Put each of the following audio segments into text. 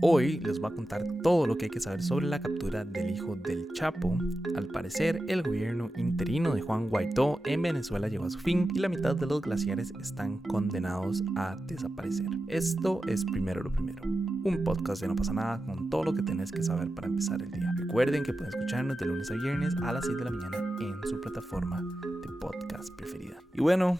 Hoy les voy a contar todo lo que hay que saber sobre la captura del hijo del Chapo. Al parecer, el gobierno interino de Juan Guaidó en Venezuela llegó a su fin y la mitad de los glaciares están condenados a desaparecer. Esto es primero lo primero. Un podcast de No pasa nada con todo lo que tenés que saber para empezar el día. Recuerden que pueden escucharnos de lunes a viernes a las 6 de la mañana en su plataforma de podcast preferida. Y bueno,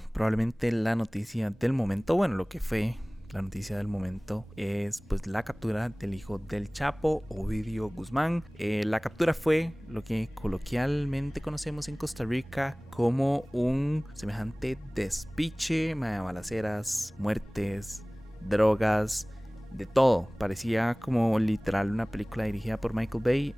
probablemente la noticia del momento, bueno, lo que fue la noticia del momento es pues la captura del hijo del Chapo, Ovidio Guzmán. Eh, la captura fue lo que coloquialmente conocemos en Costa Rica como un semejante despiche, balaceras, muertes, drogas, de todo. Parecía como literal una película dirigida por Michael Bay.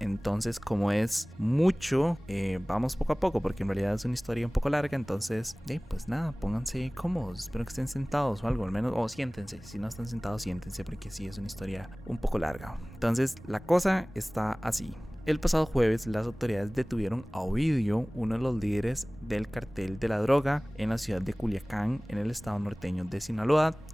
Entonces, como es mucho, eh, vamos poco a poco, porque en realidad es una historia un poco larga. Entonces, eh, pues nada, pónganse cómodos. Espero que estén sentados o algo, al menos, o siéntense. Si no están sentados, siéntense, porque sí es una historia un poco larga. Entonces, la cosa está así. El pasado jueves las autoridades detuvieron a Ovidio, uno de los líderes del cartel de la droga en la ciudad de Culiacán, en el estado norteño de Sinaloa,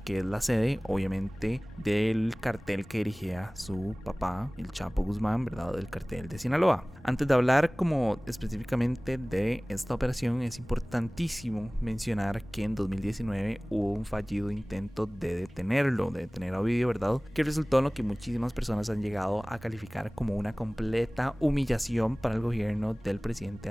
que es la sede obviamente del cartel que dirigía su papá, el Chapo Guzmán, ¿verdad? Del cartel de Sinaloa. Antes de hablar como específicamente de esta operación, es importantísimo mencionar que en 2019 hubo un fallido intento de detenerlo, de detener a Ovidio, ¿verdad? Que resultó en lo que muchísimas personas han llegado a calificar como una completa humillación para el gobierno del presidente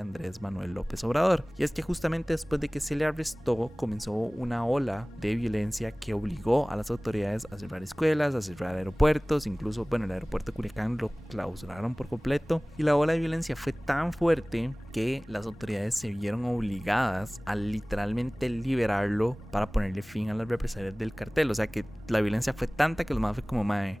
Andrés Manuel López Obrador. Y es que justamente después de que se le arrestó comenzó una ola de violencia que obligó a las autoridades a cerrar escuelas, a cerrar aeropuertos, incluso, bueno, el aeropuerto de Culiacán lo clausuraron por completo. Y la ola de violencia fue tan fuerte que las autoridades se vieron obligadas a literalmente liberarlo para ponerle fin a las represalias del cartel. O sea que la violencia fue tanta que lo más fue como, mae,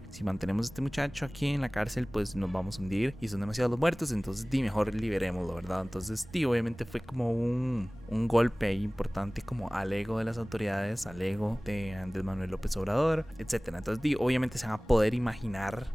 si mantenemos a este muchacho aquí en la cárcel, pues nos vamos a hundir. Y son demasiados muertos, entonces di mejor liberémoslo, ¿verdad? Entonces, di, obviamente fue como un, un golpe importante como al ego de las autoridades, al ego de Andrés Manuel López Obrador, etcétera. Entonces, di, obviamente se van a poder imaginar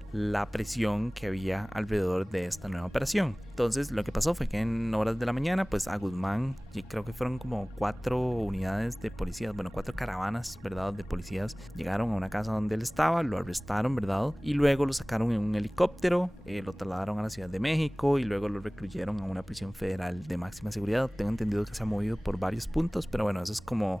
la presión que había alrededor de esta nueva operación. Entonces lo que pasó fue que en horas de la mañana pues a Guzmán, y creo que fueron como cuatro unidades de policías, bueno cuatro caravanas, ¿verdad? De policías llegaron a una casa donde él estaba, lo arrestaron, ¿verdad? Y luego lo sacaron en un helicóptero, eh, lo trasladaron a la Ciudad de México y luego lo recluyeron a una prisión federal de máxima seguridad. Tengo entendido que se ha movido por varios puntos, pero bueno, eso es como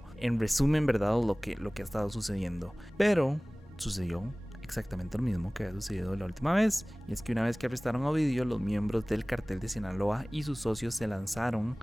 en resumen, ¿verdad? Lo que, lo que ha estado sucediendo. Pero sucedió exactamente lo mismo que había sucedido la última vez, y es que una vez que arrestaron a Ovidio, los miembros del cartel de Sinaloa y sus socios se lanzaron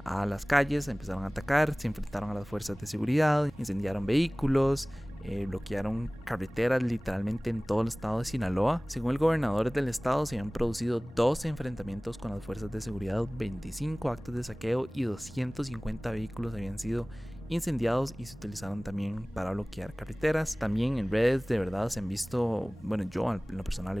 a las calles, empezaron a atacar, se enfrentaron a las fuerzas de seguridad, incendiaron vehículos, eh, bloquearon carreteras literalmente en todo el estado de Sinaloa. Según el gobernador del estado, se habían producido 12 enfrentamientos con las fuerzas de seguridad, 25 actos de saqueo y 250 vehículos habían sido incendiados y se utilizaron también para bloquear carreteras. También en redes de verdad se han visto, bueno yo en lo personal he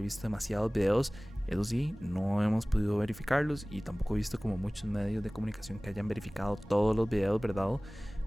visto demasiados videos, eso sí, no hemos podido verificarlos y tampoco he visto como muchos medios de comunicación que hayan verificado todos los videos, ¿verdad?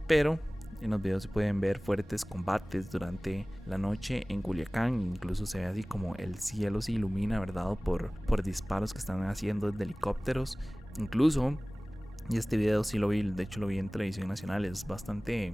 Pero en los videos se pueden ver fuertes combates durante la noche en Culiacán. Incluso se ve así como el cielo se ilumina, ¿verdad? Por, por disparos que están haciendo desde helicópteros. Incluso y este video sí lo vi, de hecho lo vi en televisión nacional, es bastante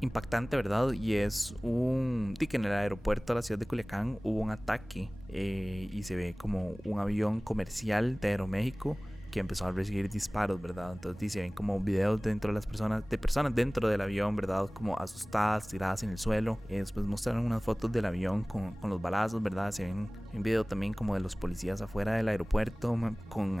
impactante, ¿verdad? Y es un... que en el aeropuerto de la ciudad de Culiacán hubo un ataque eh, y se ve como un avión comercial de Aeroméxico que empezó a recibir disparos, ¿verdad? Entonces dice, ven como videos dentro de las personas, de personas dentro del avión, ¿verdad? Como asustadas, tiradas en el suelo. Y después mostraron unas fotos del avión con, con los balazos, ¿verdad? Se ven un video también como de los policías afuera del aeropuerto con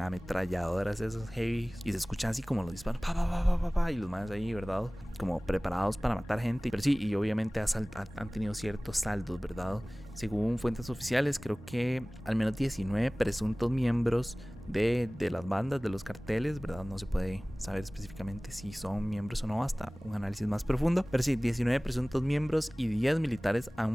ametralladoras esas heavy y se escuchan así como los disparos, pa, pa, pa, pa, pa, y los más ahí, ¿verdad? Como preparados para matar gente. Pero sí, y obviamente han tenido ciertos saldos, ¿verdad? Según fuentes oficiales, creo que al menos 19 presuntos miembros de, de, las bandas, de los carteles, ¿verdad? No se puede saber específicamente si son miembros o no hasta un análisis más profundo. Pero sí, 19 presuntos miembros y 10 militares han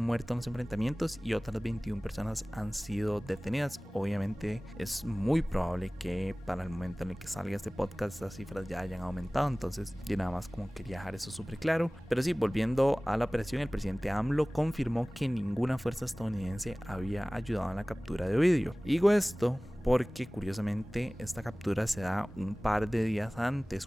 muerto en los enfrentamientos y otras 21 personas han sido detenidas. Obviamente es muy probable que para el momento en el que salga este podcast las cifras ya hayan aumentado. Entonces, yo nada más como quería dejar eso súper claro. Pero sí, volviendo a la operación, el presidente AMLO confirmó que ninguna fuerza estadounidense había ayudado en la captura de Ovidio. Digo esto porque curiosamente esta captura se da un par de días antes,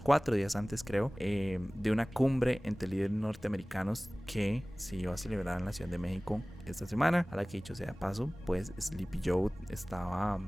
cuatro días antes creo, eh, de una cumbre entre líderes norteamericanos que se iba a celebrar en la Ciudad de México esta semana, a la que dicho sea paso, pues Sleepy Joe estaba,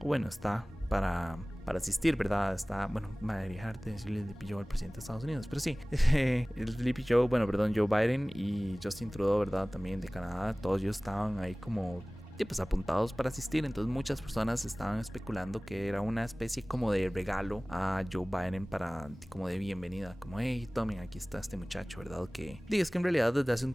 bueno, está para, para asistir, ¿verdad? Está, bueno, me de decirle Sleepy Joe al presidente de Estados Unidos, pero sí, Sleepy Joe, bueno, perdón, Joe Biden y Justin Trudeau, ¿verdad? También de Canadá, todos ellos estaban ahí como pues apuntados para asistir. Entonces muchas personas estaban especulando que era una especie como de regalo a Joe Biden para como de bienvenida, como hey, tomen, aquí está este muchacho, ¿verdad? Que digas que en realidad desde hace un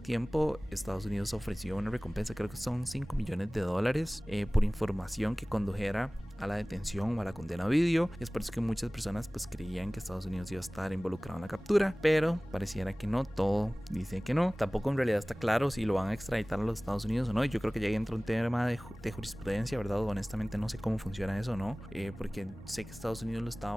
tiempo Estados Unidos ofreció una recompensa, creo que son 5 millones de dólares eh, por información que condujera a la detención o a la condena a vídeo. Es por eso que muchas personas pues creían que Estados Unidos iba a estar involucrado en la captura, pero pareciera que no, todo dice que no. Tampoco en realidad está claro si lo van a extraditar a los Estados Unidos o no. Yo creo que ya entra un tema de, jurisprudencia, ¿verdad? Honestamente no sé cómo funciona eso, ¿no? Eh, porque sé que Estados Unidos lo estaba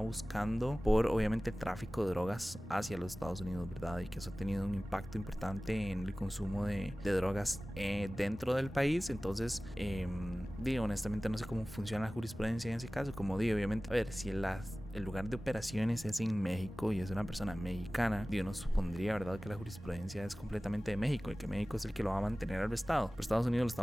buscando por obviamente tráfico de drogas hacia los Estados Unidos, ¿verdad? Y que eso ha tenido un impacto importante en el consumo de, drogas eh, dentro del país. Entonces, em, digo, honestamente no sé cómo funciona la jurisprudencia en ese caso, como digo, obviamente, a ver, si las el lugar de operaciones es en México y es una persona mexicana, yo no supondría, ¿verdad?, que la jurisprudencia es completamente de México y que México es el que lo va a mantener arrestado. Pero Estados Unidos lo está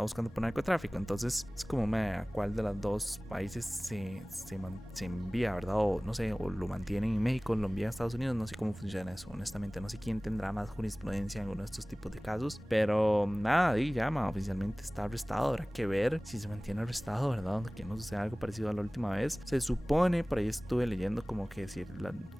buscando por narcotráfico. Entonces, es como, ¿a cuál de los dos países se, se, se, envía, ¿verdad? O no sé, o lo mantienen en México, lo envía a Estados Unidos. No sé cómo funciona eso, honestamente. No sé quién tendrá más jurisprudencia en uno de estos tipos de casos. Pero nada, y llama, oficialmente está arrestado. Habrá que ver si se mantiene arrestado, ¿verdad? Que no suceda algo parecido a la última vez. Se supone, por ahí estuve leyendo como que decir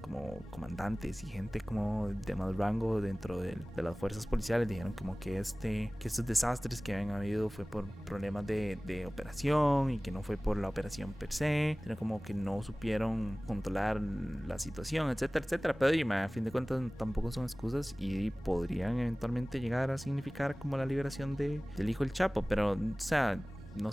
como comandantes y gente como de más rango dentro de, las fuerzas policiales dijeron como que este que estos desastres que habían habido fue por problemas de, de operación y que no fue por la operación per se sino como que no supieron controlar la situación etcétera etcétera. Pero dime, a fin de cuentas tampoco son excusas y podrían eventualmente llegar a significar como la liberación de, del hijo del Chapo pero o sea no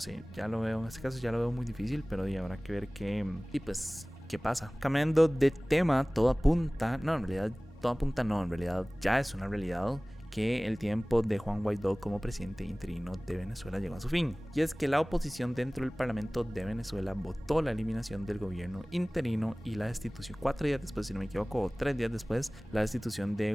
sé, ya lo veo, en este caso ya lo veo muy difícil, pero y habrá que ver qué, y pues qué pasa. Cambiando de tema, todo apunta, no, en realidad todo apunta no, en realidad ya es una realidad que el tiempo de Juan Guaidó como presidente interino de Venezuela llegó a su fin. Y es que la oposición dentro del Parlamento de Venezuela votó la eliminación del gobierno interino y la destitución, cuatro días después, si no me equivoco, o tres días después, la destitución de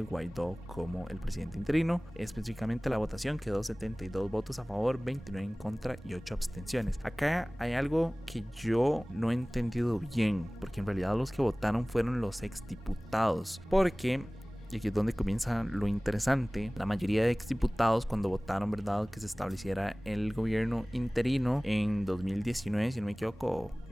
Guaidó como el presidente interino. Específicamente la votación quedó 72 votos a favor, 29 en contra y 8 abstenciones. Acá hay algo que yo no he entendido bien, porque en realidad los que votaron fueron los exdiputados, porque y aquí es donde comienza lo interesante, la mayoría de exdiputados cuando votaron, ¿verdad?, que se estableciera el gobierno interino en 2019, si no me equivoco,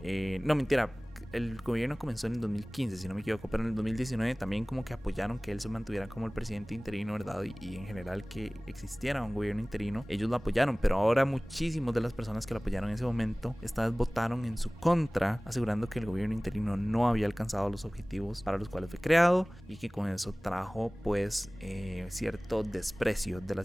eh, no mentira, el gobierno comenzó en el 2015, si no me equivoco, pero en el 2019 también como que apoyaron que él se mantuviera como el presidente interino, ¿verdad? Y, en general que existiera un gobierno interino, ellos lo apoyaron, pero ahora muchísimos de las personas que lo apoyaron en ese momento, esta vez votaron en su contra, asegurando que el gobierno interino no había alcanzado los objetivos para los cuales fue creado y que con eso trajo pues eh, cierto desprecio de la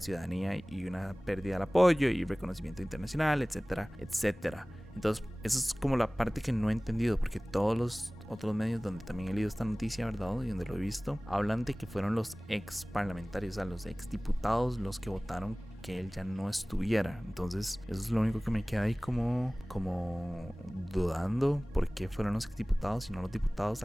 ciudadanía y una pérdida del apoyo y reconocimiento internacional, etcétera, etcétera. Entonces, esa es como la parte que no he entendido, porque todos los otros medios donde también he leído esta noticia, ¿verdad? Y donde lo he visto, hablan de que fueron los ex parlamentarios, o sea, los ex diputados los que votaron que él ya no estuviera. Entonces, eso es lo único que me queda ahí como, como dudando por qué fueron los diputados y no los diputados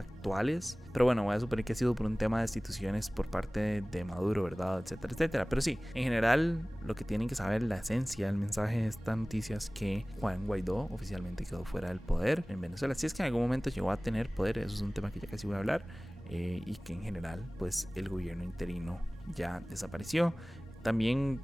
actuales. Pero bueno, voy a suponer que ha sido por un tema de instituciones por parte de, Maduro, ¿verdad? Etcétera, etcétera. Pero sí, en general, lo que tienen que saber, la esencia, el mensaje de esta noticia es que Juan Guaidó oficialmente quedó fuera del poder en Venezuela. Si es que en algún momento llegó a tener poder, eso es un tema que ya casi voy a hablar. Eh, y que en general, pues el gobierno interino ya desapareció. También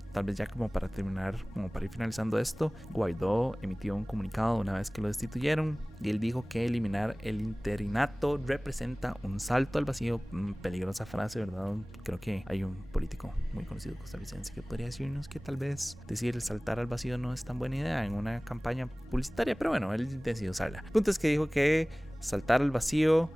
tal vez ya como para terminar, como para ir finalizando esto, Guaidó emitió un comunicado una vez que lo destituyeron y él dijo que eliminar el interinato representa un salto al vacío. Mm, peligrosa frase, ¿verdad? Creo que hay un político muy conocido costarricense que podría decirnos que tal vez decir saltar al vacío no es tan buena idea en una campaña publicitaria, pero bueno, él decidió usarla. El punto es que dijo que saltar al vacío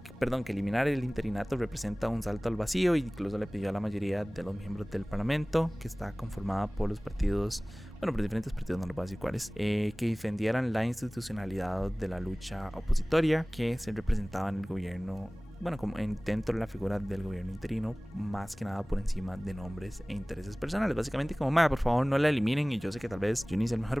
perdón, que eliminar el interinato representa un salto al vacío incluso le pidió a la mayoría de los miembros del Parlamento, que está conformada por los partidos, bueno, por diferentes partidos, no lo voy a eh, que defendieran la institucionalidad de la lucha opositoria que se representaba en el gobierno bueno, como en, dentro de la figura del gobierno interino, más que nada por encima de nombres e intereses personales. Básicamente como, por favor no la eliminen y yo sé que tal vez yo ni hice el mejor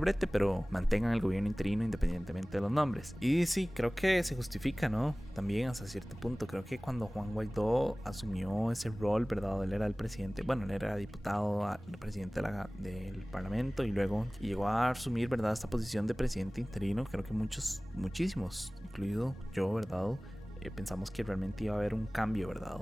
brete, pero mantengan el gobierno interino independientemente de los nombres. Y sí, creo que se justifica, ¿no? También hasta cierto punto, creo que cuando Juan Guaidó asumió ese rol, ¿verdad? Él era el presidente, bueno, él era diputado, el presidente del Parlamento y luego llegó a asumir, ¿verdad? Esta posición de presidente interino, creo que muchos, muchísimos, incluido yo, ¿verdad? Eh, pensamos que realmente iba a haber un cambio, ¿verdad?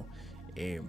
Em,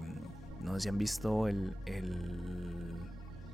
no sé si han visto el, el,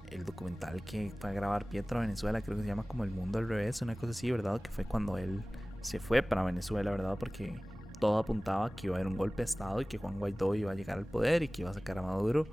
el, documental que fue a grabar Pietro a Venezuela, creo que se llama como El Mundo al Revés, una cosa así, ¿verdad? Que fue cuando él se fue para Venezuela, ¿verdad? Porque todo apuntaba que iba a haber un golpe de Estado y que Juan Guaidó iba a llegar al poder y que iba a sacar a Maduro.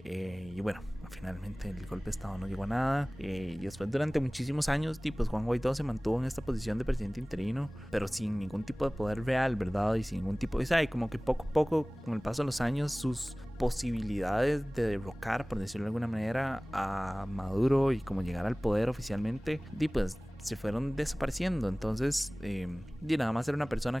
Eh, y bueno, finalmente el golpe de Estado no llegó a nada. Eh, y después durante muchísimos años, pues Juan Guaidó se mantuvo en esta posición de presidente interino, pero sin ningún tipo de poder real, ¿verdad? Y sin ningún tipo... Y como que poco a poco, con el paso de los años, sus posibilidades de derrocar, por decirlo de alguna manera, a Maduro y como llegar al poder oficialmente, y pues se fueron desapareciendo. Entonces, eh, y nada más era una persona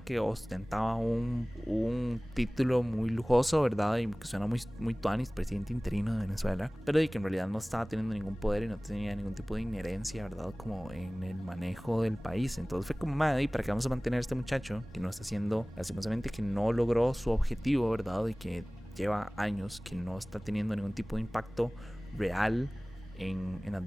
que ostentaba un, un título muy lujoso, ¿verdad? Y que suena muy, muy tuanis, presidente interino de Venezuela, pero y que en realidad no estaba teniendo ningún poder y no tenía ningún tipo de inherencia, ¿verdad? Como en el manejo del país. Entonces fue como, madre, ¿y para qué vamos a mantener a este muchacho que no está haciendo, lastimosamente, que no logró su objetivo, ¿verdad? Y que lleva años, que no está teniendo ningún tipo de impacto real en, en, las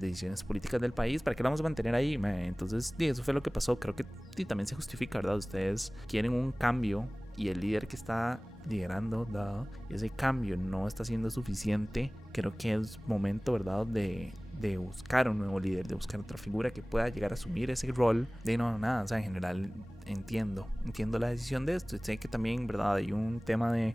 decisiones políticas del país, ¿para qué la vamos a mantener ahí? Entonces, eso fue lo que pasó. Creo que también se justifica, ¿verdad? Ustedes quieren un cambio y el líder que está liderando, dado ese cambio no está siendo suficiente, creo que es momento, ¿verdad?, de, de buscar un nuevo líder, de buscar otra figura que pueda llegar a asumir ese rol. De no, nada, o sea, en general entiendo, entiendo la decisión de esto. Sé que también, ¿verdad? Hay un tema de,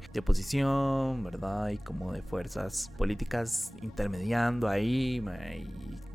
de oposición, ¿verdad? Y como de fuerzas políticas intermediando ahí,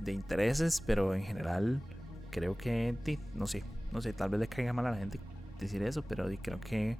de intereses, pero en general creo que, no sé, no sé, tal vez le caiga mal a la gente decir eso, pero creo que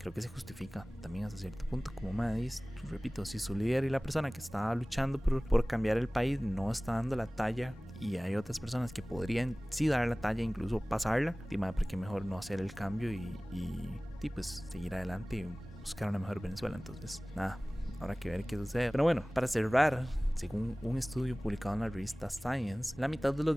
creo que se justifica también hasta cierto punto. Como me dice, repito, si su líder y la persona que está luchando por, por cambiar el país no está dando la talla y hay otras personas que podrían sí dar la talla, incluso pasarla, dime, porque mejor no hacer el cambio y, y, y pues seguir adelante y buscar una mejor Venezuela. Entonces, nada, Habrá que ver qué sucede. Pero bueno, para cerrar, según un estudio publicado en la revista Science, la mitad de los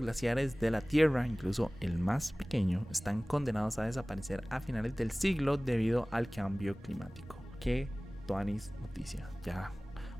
glaciares de la Tierra, incluso el más pequeño, están condenados a desaparecer a finales del siglo debido al cambio climático. Qué tuanis noticia. Ya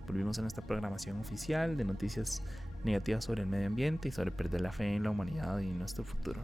volvimos a nuestra programación oficial de noticias negativas sobre el medio ambiente y sobre perder la fe en la humanidad y en nuestro futuro.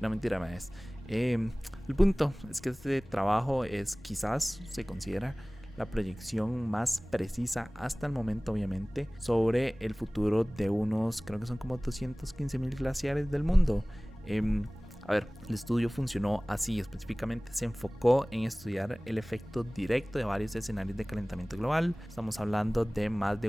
No mentira más. Eh, el punto es que este trabajo es quizás se considera la proyección más precisa hasta el momento obviamente sobre el futuro de unos creo que son como 215 mil glaciares del mundo. Em, a ver, el estudio funcionó así, específicamente se enfocó en estudiar el efecto directo de varios escenarios de calentamiento global. Estamos hablando de más de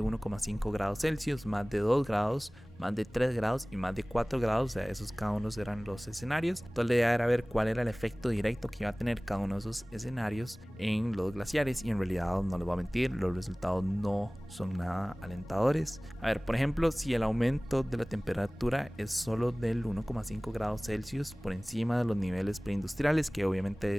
1,5 grados Celsius, más de 2 grados, más de 3 grados y más de 4 grados, o sea, esos cada uno eran los escenarios. Entonces la idea era ver cuál era el efecto directo que iba a tener cada uno de esos escenarios en los glaciares y en realidad no les voy a mentir, los resultados no son nada alentadores. A ver, por ejemplo, si el aumento de la temperatura es solo del 1,5 grados Celsius por encima de los niveles preindustriales, que obviamente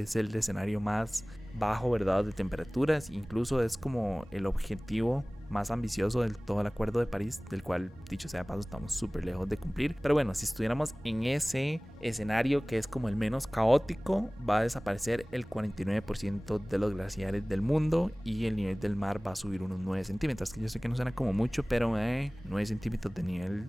es el escenario más bajo, ¿verdad? De temperaturas, incluso es como el objetivo más ambicioso del todo el Acuerdo de París, del cual, dicho sea de paso, estamos súper lejos de cumplir. Pero bueno, si estuviéramos en ese escenario que es como el menos caótico, va a desaparecer el 49% de los glaciares del mundo y el nivel del mar va a subir unos 9 centímetros. Que yo sé que no suena como mucho, pero 9 eh, centímetros de nivel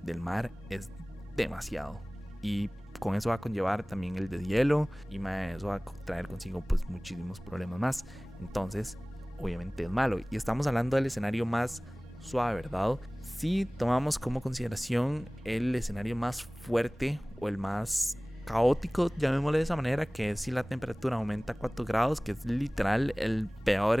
del mar es demasiado. Y con eso va a conllevar también el de hielo y eso va a traer consigo pues muchísimos problemas más. Entonces obviamente es malo. Y estamos hablando del escenario más suave, ¿verdad? Si tomamos como consideración el escenario más fuerte o el más caótico, llamémosle de esa manera, que si la temperatura aumenta 4 grados, que es literal el peor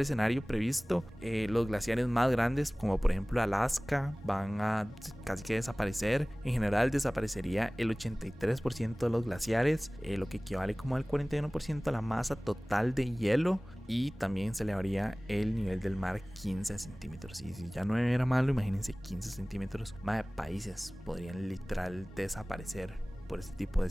escenario previsto. Eh, los glaciares más grandes, como por ejemplo Alaska, van a casi que desaparecer. En general desaparecería el 83% de los glaciares, eh, lo que equivale como al 41% de la masa total de hielo. Y también se elevaría el nivel del mar 15 centímetros. Y si ya no era malo, imagínense 15 centímetros. Más países podrían literal desaparecer por este tipo de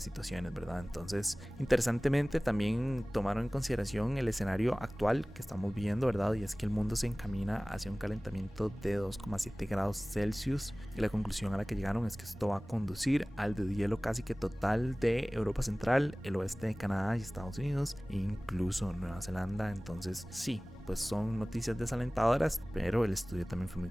situaciones, ¿verdad? Entonces, interesantemente también tomaron en consideración el escenario actual que estamos viendo, ¿verdad? Y es que el mundo se encamina hacia un calentamiento de 2,7 grados Celsius y la conclusión a la que llegaron es que esto va a conducir al deshielo casi que total de Europa Central, el oeste de Canadá y Estados Unidos, e incluso Nueva Zelanda. Entonces, sí, pues son noticias desalentadoras, pero el estudio también fue muy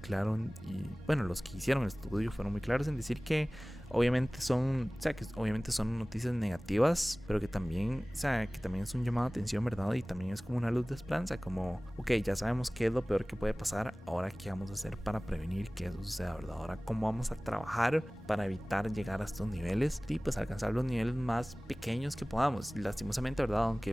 claro y bueno, los que hicieron el estudio fueron muy claros en decir que obviamente son, obviamente son noticias negativas, pero que también, o sea, que también es un llamado de atención, ¿verdad? Y también es como una luz de esperanza, como, ok, ya sabemos qué es lo peor que puede pasar, ahora qué vamos a hacer para prevenir que eso suceda, ¿verdad? Ahora cómo vamos a trabajar para evitar llegar a estos niveles y pues alcanzar los niveles más pequeños que podamos. Lastimosamente, ¿verdad? Aunque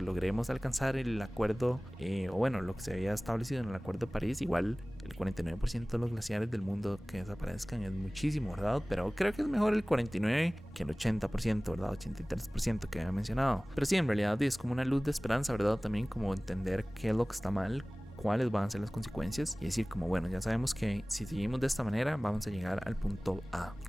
logremos alcanzar el acuerdo, eh, o bueno, lo que se había establecido en el acuerdo de París, igual el 49% de los glaciares del mundo que desaparezcan es muchísimo, ¿verdad? Pero creo que es mejor el 49 que el 80%, ¿verdad? 83% que había mencionado. Pero sí, en realidad es como una luz de esperanza, ¿verdad? También como entender qué es lo que está mal, cuáles van a ser las consecuencias y decir como bueno ya sabemos que si seguimos de esta manera vamos a llegar al punto A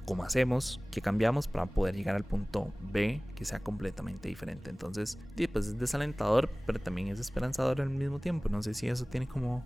cómo hacemos qué cambiamos para poder llegar al punto B que sea completamente diferente entonces sí, pues es desalentador pero también es esperanzador al mismo tiempo no sé si eso tiene como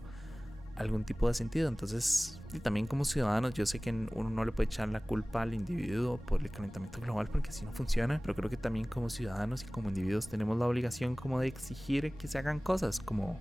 algún tipo de sentido. Entonces, y también como ciudadanos, yo sé que uno no le puede echar la culpa al individuo por el calentamiento global porque así no funciona, pero creo que también como ciudadanos y como individuos tenemos la obligación como de exigir que se hagan cosas, como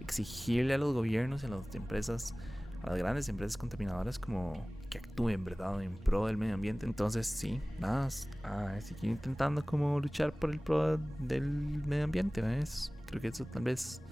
exigirle a los gobiernos y a las empresas, a las grandes empresas contaminadoras como que actúen, ¿verdad? En pro del medio ambiente. Entonces, sí, nada, a seguir intentando como luchar por el pro del medio ambiente, ¿ves? Creo que eso tal vez,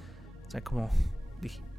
sea, como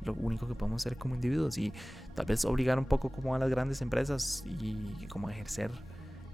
lo único que podemos hacer como individuos y tal vez obligar un poco como a las grandes empresas y como ejercer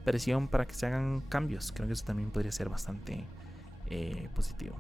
presión para que se hagan cambios. Creo que eso también podría ser bastante eh, positivo.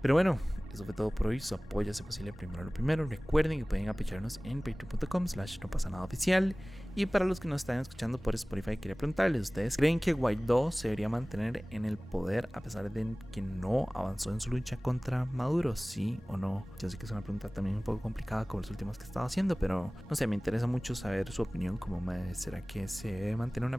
Pero bueno, eso fue todo por hoy. Su apoyo es posible primero lo primero. Recuerden que pueden apoyarnos en patreon.com slash no pasa nada oficial. Y para los que nos están escuchando por Spotify, quería preguntarles, ¿ustedes creen que Guaidó se debería mantener en el poder a pesar de que no avanzó en su lucha contra Maduro? ¿Sí o no? Yo sé que es una pregunta también un poco complicada como las últimas que estaba haciendo, pero no sé, me interesa mucho saber su opinión. Como ¿Será que se debe mantener una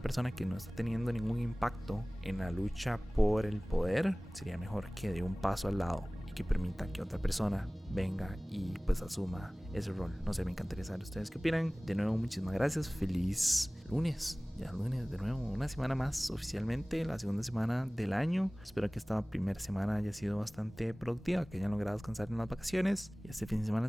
persona que no está teniendo ningún impacto en la lucha por el poder? Sería mejor que dé un paso al lado que permita que otra persona venga y pues asuma ese rol. No sé, me encantaría saber ustedes qué opinan. De nuevo, muchísimas gracias. Feliz lunes. Ya lunes, de nuevo, una semana más oficialmente, la segunda semana del año. Espero que esta primera semana haya sido bastante productiva, que hayan logrado descansar en las vacaciones. Y este fin de semana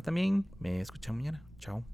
también. Me escuchan mañana. Chao.